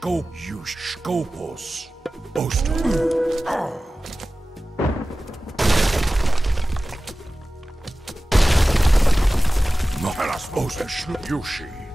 Scope use Scopus. Osto. Novelas Oster Yushi.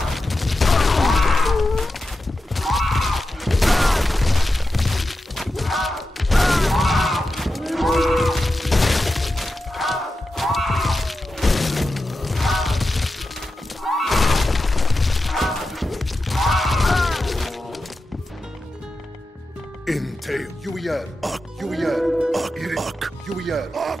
Intail. Juier, ak, juier, ak, iri, ak, juier, Ak.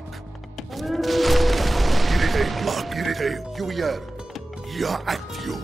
iritail, ak, iritail, juier, Ja actio.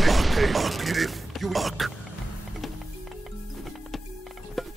iritail, ak, irif, ju, ak,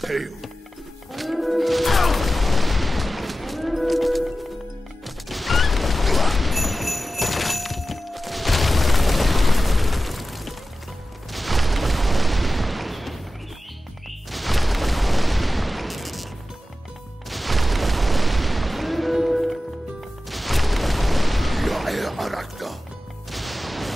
Tail.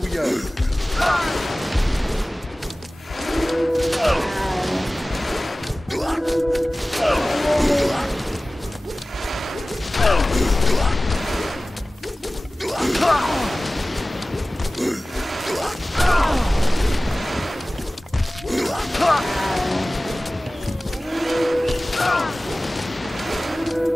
Juier.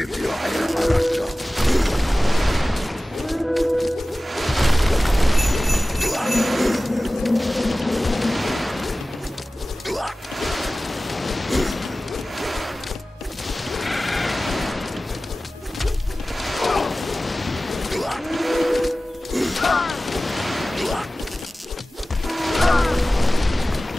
ヘビは早くなった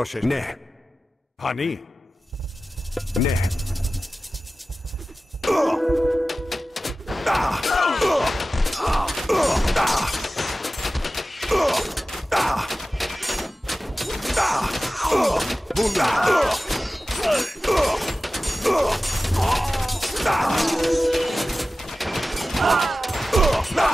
Proszę. Nie. Pani.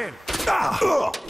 Nie. Ismaken. Maalista. Ah.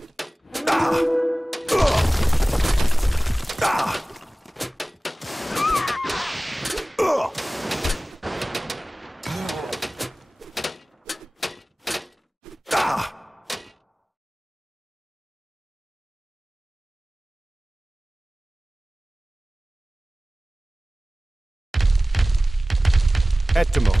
Ishalos. Etymos. Izvoli.